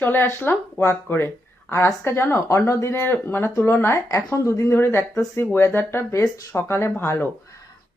চলে আসলাম ওয়াক করে। আর আজকে জানো, অন্য দিনের মানে তুলনায় এখন দুদিন ধরে দেখতেছি ওয়েদারটা বেস্ট সকালে ভালো।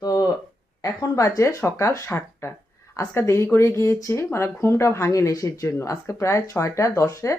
তো এখন বাজে সকাল সাতটা। আজকে দেরি করে গিয়েছি মানে ঘুমটা ভাঙেনি সেই জন্য। আজকে প্রায় ছয়টা দশে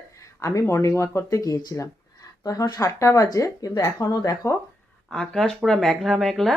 আমি মর্নিং ওয়াক করতে গিয়েছিলাম। তো এখন সাতটা বাজে, কিন্তু এখনও দেখো, আকাশ পুরো মেঘলা মেঘলা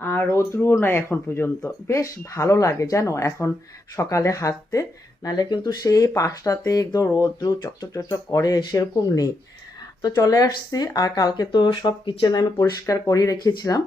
আর রৌদ্রও নাই এখন পর্যন্ত। বেশ ভালো লাগে, জানো? এখন সকালে হাঁটতে, নাহলে কিন্তু সেই পাঁচটাতে একদম রৌদ্র চকচক চকচক করে, সেরকম নেই। তো চলে আসছি, আর কালকে তো সব কিচেন আমি পরিষ্কার করে রেখেছিলাম।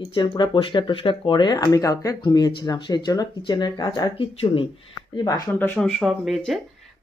কিচেন পুরো পরিষ্কার টরিষ্কার করে আমি কালকে ঘুমিয়েছিলাম। সেই জন্য কিচেনের কাজ আর কিচ্ছু নেই। এই যে বাসন টাসন সব মেজে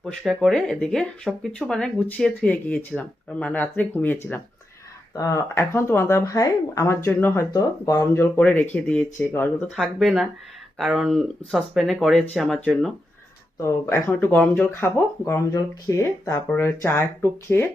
পরিষ্কার করে এদিকে সব কিছু মানে গুছিয়ে থুয়ে গিয়েছিলাম। মানে রাত্রে ঘুমিয়েছিলাম। তা এখন তোমাদের ভাই আমার জন্য হয়তো গরম জল করে রেখে দিয়েছে। গরম জল তো থাকবে না, কারণ সসপ্যানে করেছে আমার জন্য। তো এখন একটু গরম জল খাব, গরম জল খেয়ে তারপরে চা একটু খেয়ে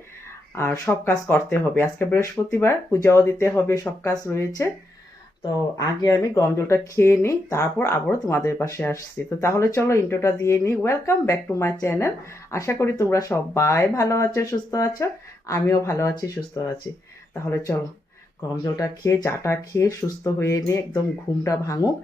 আর সব কাজ করতে হবে। আজকে বৃহস্পতিবার, পূজাও দিতে হবে, সব কাজ রয়েছে। তো আগে আমি গরম জলটা খেয়ে নিই, তারপর আবারও তোমাদের পাশে আসছি। তো তাহলে চলো ইন্ট্রোটা দিয়ে নিই। Welcome back to my channel আশা করি তোমরা সবাই ভালো আছো, সুস্থ আছো। আমিও ভালো আছি, সুস্থ আছি। তাহলে চলো, গরম জলটা খেয়ে, চাটা খেয়ে সুস্থ হয়ে নিয়ে একদম ঘুমটা ভাঙুক,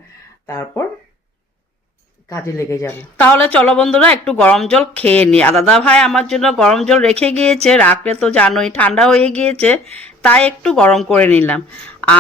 তারপর কাজে লেগে যাবে। তাহলে চলো বন্ধুরা, একটু গরম জল খেয়ে নি। আর দাদা ভাই আমার জন্য গরম জল রেখে গিয়েছে রাখলে তো জানোই ঠান্ডা হয়ে গিয়েছে, তাই একটু গরম করে নিলাম।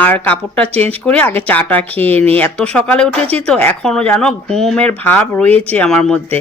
আর কাপড়টা চেঞ্জ করে আগে চাটা খেয়ে নিই এত সকালে উঠেছি তো এখনও জানো ঘুমের ভাব রয়েছে আমার মধ্যে।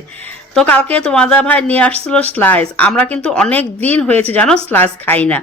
তো কালকে তোমাদের ভাই নিয়ে আসছিল স্লাইস আমরা কিন্তু অনেক দিন হয়েছে জানো স্লাইস খাই না।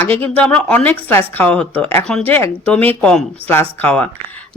আগে কিন্তু আমরা অনেক স্লাইস খাওয়া হতো। এখন যে একদমই কম স্লাইস খাওয়া।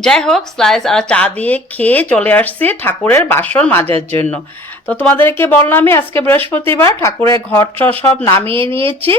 যাই হোক স্লাইস আর চা দিয়ে খেয়ে চলে আসছি ঠাকুরের বাসন মাজার জন্য। তো তোমাদেরকে বললামই, আজকে বৃহস্পতিবার ঠাকুরের ঘর সব নামিয়ে নিয়েছি।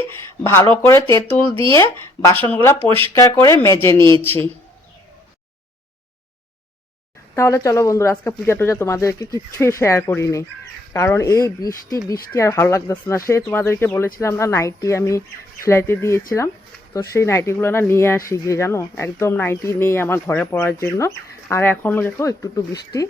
ভালো করে তেঁতুল দিয়ে বাসনগুলো পরিষ্কার করে মেজে নিয়েছি। তাহলে চলো বন্ধুরা, আজকে পূজা টুজা তোমাদেরকে কিচ্ছুই শেয়ার করিনি। কারণ এই বৃষ্টি বৃষ্টি আর ভালো লাগতেছে না। সে তোমাদেরকে বলেছিলাম না নাইটি আমি সেলাইতে দিয়েছিলাম। তো সেই নাইটিগুলো না নিয়ে আসি গিয়ে, জানো? একদম নাইটি নেই আমার ঘরে পড়ার জন্য। আর এখনও দেখো, একটু একটু বৃষ্টি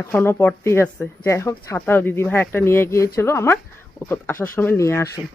এখনও পড়তেই আছে। যাই হোক, ছাতাও দিদিভাই একটা নিয়ে গিয়েছিল আমার, ও আসার সময় নিয়ে আসুন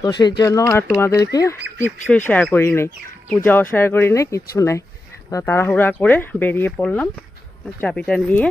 তো সেই জন্য আর তোমাদেরকে কিচ্ছুই শেয়ার করি নেই পূজাও শেয়ার করি নেই কিচ্ছু নেই। তাড়াহুড়া করে বেরিয়ে পড়লাম। চাবিটা নিয়ে।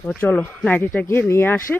তো চলো, নাইটিটা গিয়ে নিয়ে আসি।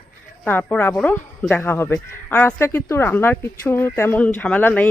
তারপর আবারও দেখা হবে। আর আজকে কিন্তু রান্নার কিছু তেমন ঝামেলা নেই।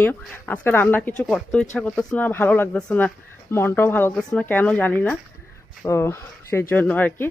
আজকে রান্না কিছু করতেও ইচ্ছা করতেছে না, ভালো লাগতেছে না, মনটাও ভালো লাগতেছে না, কেন জানি না। তো সেই জন্য আর কি।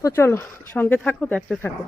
তো চলো, সঙ্গে থাকো, দেখতে থাকো।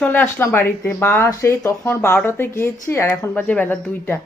চলে আসলাম বাড়িতে। বা সেই তখন বারোটাতে গিয়েছি আর এখন বাজে বেলা দুইটা।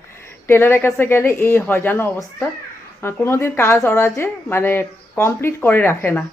টেলারের কাছে গেলে এই হয় জানো অবস্থা? আহ, কোনোদিন কাজ ওরা যে মানে কমপ্লিট করে রাখে না।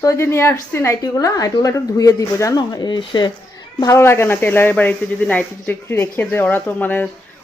তো যে নিয়ে আসছি নাইটিগুলো নাইটিগুলো একটু ধুয়ে দিব জানো? সে ভালো লাগে না টেলারের বাড়িতে যদি নাইটি একটু রেখে দেয় ওরা তো মানে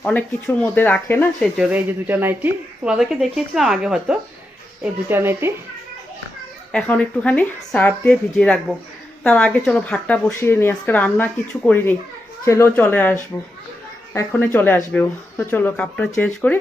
অনেক কিছুর মধ্যে রাখে না সেই জন্য এই যে দুটা নাইটি। তোমাদেরকে দেখিয়েছিলাম আগে হয়তো এই দুটা নাইটি। এখন একটুখানি সার্ফ দিয়ে ভিজিয়ে রাখব। তার আগে চলো ভাতটা বসিয়ে নিই আজকে রান্না কিছু করিনি। ছেলেও চলে আসব। এখনই চলে আসবে ও। তো চলো কাপটা চেঞ্জ করি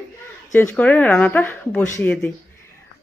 চেঞ্জ করে রান্নাটা বসিয়ে দিই।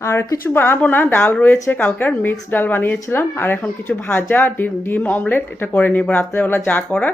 আর কিছু বানাবো না, ডাল রয়েছে কালকার মিক্স ডাল বানিয়েছিলাম। আর এখন কিছু ভাজা, ডিম ডিম অমলেট এটা করে নেব। রাত্রেবেলা যা করার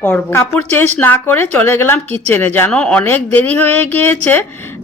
করব। কাপড় চেঞ্জ না করে চলে গেলাম কিচেনে জানো, অনেক দেরি হয়ে গিয়েছে।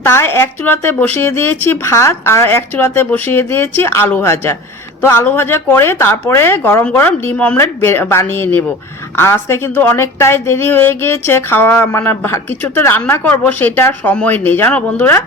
তাই এক চুলাতে বসিয়ে দিয়েছি ভাত আর এক চুলাতে বসিয়ে দিয়েছি আলু ভাজা। তো আলু ভাজা করে তারপরে গরম গরম ডিম অমলেট বানিয়ে নেব। আর আজকে কিন্তু অনেকটাই দেরি হয়ে গিয়েছে খাওয়া মানে কিছু তো রান্না করব সেটা সময় নেই, জানো বন্ধুরা?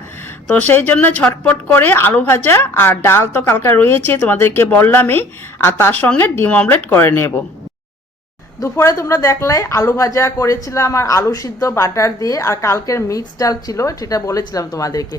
তো সেই জন্য ছটপট করে আলু ভাজা আর ডাল তো কালকে রয়েছে তোমাদেরকে বললামই, আর তার সঙ্গে ডিম অমলেট করে নেব। দুপুরে তোমরা দেখলে আলু ভাজা করেছিলাম আর আলু সিদ্ধ বাটার দিয়ে, আর কালকের মিক্স ডাল ছিল, সেটা বলেছিলাম তোমাদেরকে।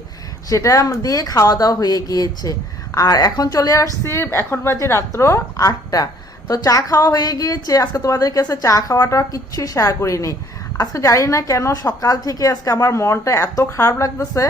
সেটা দিয়ে খাওয়া দাওয়া হয়ে গিয়েছে। আর এখন চলে আসছি, এখন বাজে রাত্র আটটা। তো চা খাওয়া হয়ে গিয়েছে। আজকে তোমাদের কাছে চা খাওয়াটা কিচ্ছুই শেয়ার করিনি। আজকে জানি না কেন সকাল থেকে আজকে আমার মনটা এত খারাপ লাগতেছে,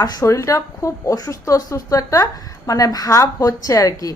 আর শরীরটা খুব অসুস্থ অসুস্থ একটা মানে ভাব হচ্ছে আর কি।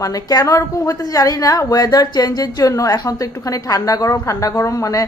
মানে কেন এরকম হইতেছে জানি না ওয়েদার চেঞ্জের জন্য এখন তো একটুখানি ঠান্ডা গরম ঠান্ডা গরম মানে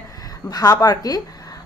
ভাব আর কি।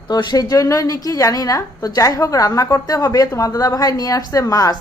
তো সেই জন্যই নাকি জানি না। তো যাই হোক, রান্না করতে হবে। তোমার দাদা ভাই নিয়ে আসছে মাছ।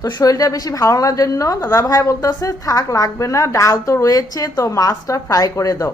তো শরীরটা বেশি ভালো না জন্য দাদা ভাই বলতেছে, থাক, লাগবে না। ডাল তো রয়েছে, তো মাছটা ফ্রাই করে দাও।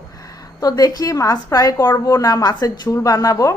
তো দেখি মাছ ফ্রাই করব না, মাছের ঝুল বানাবো।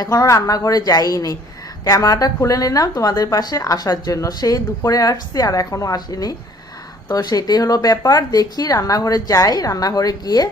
এখনও রান্নাঘরে যাইনি। ক্যামেরাটা খুলে নিলাম তোমাদের পাশে আসার জন্য। সেই দুপুরে আসছি আর এখনও আসিনি। তো সেটাই হলো ব্যাপার, দেখি রান্নাঘরে যাই, রান্নাঘরে গিয়ে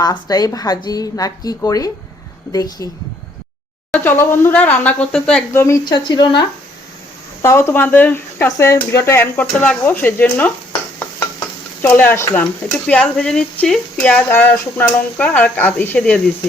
মাছটাই ভাজি না কি করি, দেখি। চলো বন্ধুরা, রান্না করতে তো একদমই ইচ্ছা ছিল না। তাও তোমাদের কাছে ভিডিওটা এন্ড করতে লাগবো, সেজন্য চলে আসলাম। একটু পেঁয়াজ ভেজে নিচ্ছি, পেঁয়াজ আর শুকনো লঙ্কা আর ইসে দিয়ে দিছি।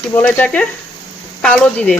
কি বলে এটাকে? কালো জিরে।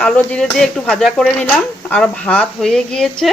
কালো জিরে দিয়ে একটু ভাজা করে নিলাম, আর ভাত হয়ে গিয়েছে।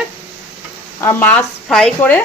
মাছ ফ্রাই করে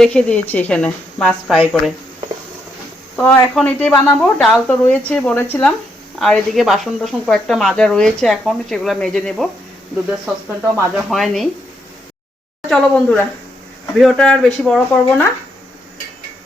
রেখে দিয়েছি এখানে, মাছ ফ্রাই করে। তো এখন এটাই বানাবো, ডাল তো রয়েছে বলেছিলাম, আর এদিকে বাসন টাসন কয়েকটা মাজা রয়েছে এখন, সেগুলো মেজে নেব। দুধের সসপ্যানটাও মাজা হয়নি। চলো বন্ধুরা, ভিডিওটা আর বেশি বড় করব না।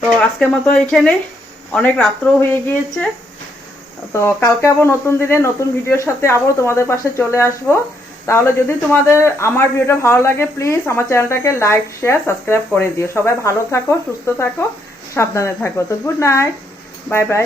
তো আজকের মতো এখানে, অনেক রাত্র হয়ে গিয়েছে। তো কালকে আবার নতুন দিনে নতুন ভিডিওর সাথে আবার তোমাদের পাশে চলে আসব। তাহলে যদি তোমাদের আমার ভিডিওটা ভালো লাগে প্লিজ আমার চ্যানেলটাকে লাইক শেয়ার সাবস্ক্রাইব করে দিও। সবাই ভালো থাকো, সুস্থ থাকো, সাবধানে থাকো। তো গুড নাইট বাই বাই